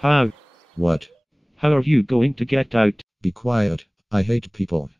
How? What? How are you going to get out? Be quiet. I hate people.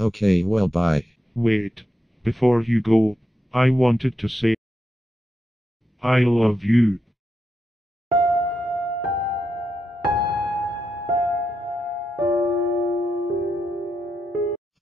Okay, well, bye. Wait. Before you go, I wanted to say I love you.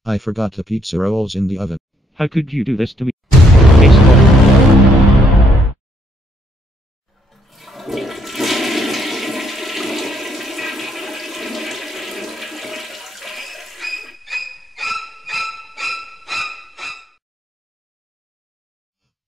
I forgot the pizza rolls in the oven. How could you do this to me?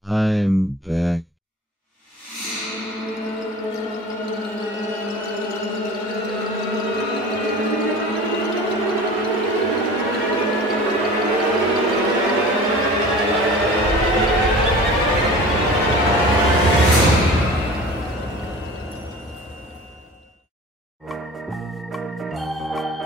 I'm back.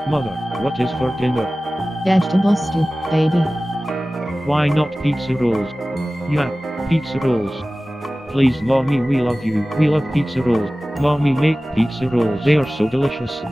Mother, what is for dinner? Vegetable stew, baby. Why not pizza rolls? Yeah, pizza rolls. Please, mommy, we love you. We love pizza rolls. Mommy, make pizza rolls. They are so delicious.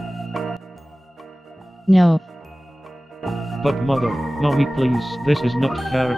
No. But mother, mommy, please, this is not fair.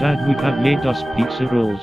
Dad would have made us pizza rolls.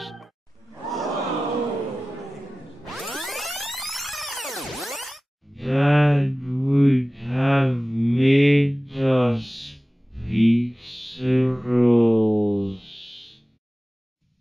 Dad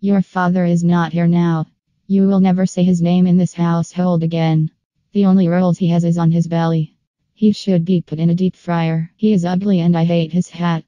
Your father is not here now. You will never say his name in this household again. The only rolls he has is on his belly. He should be put in a deep fryer. He is ugly and I hate his hat.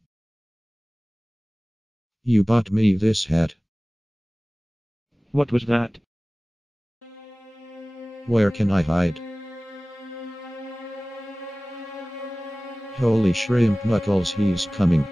You bought me this hat. What was that? Where can I hide? Holy shrimp knuckles, he's coming.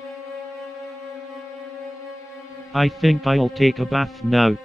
I think I'll take a bath now.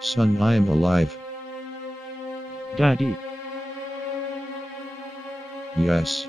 Son, I am alive. Daddy, Yes.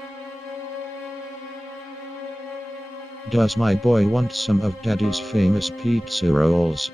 Does my boy want some of Daddy's famous pizza rolls?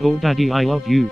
oh daddy, I love you.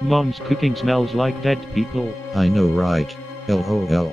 Mom's cooking smells like dead people. I know, right? LOL.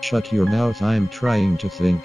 Shut your mouth, I'm trying to think.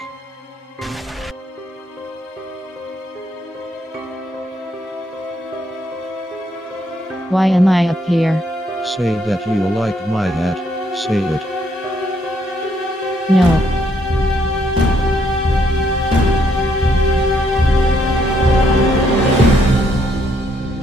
Why am I up here? Say that you like my hat. Say it. No.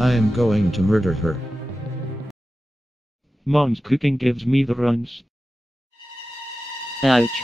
I am going to murder her. Mom's cooking gives me the runs. Ouch.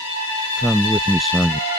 Come with me, son.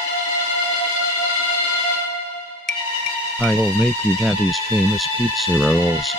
I'll make you Daddy's famous pizza rolls.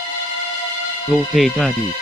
Okay, daddy.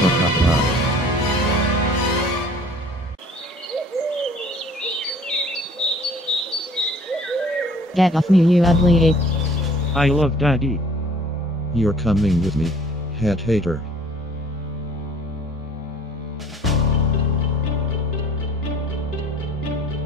Ha ha ha. Get off me, you ugly ape. I love daddy. You're coming with me, hat hater.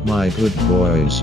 My good boys.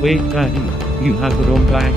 Wait, daddy. You have wrong bag.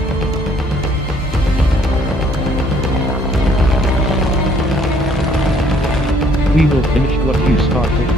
We will finish what you started.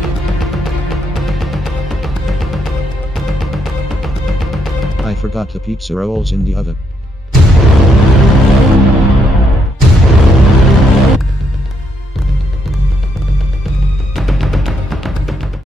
I forgot the pizza rolls in the oven.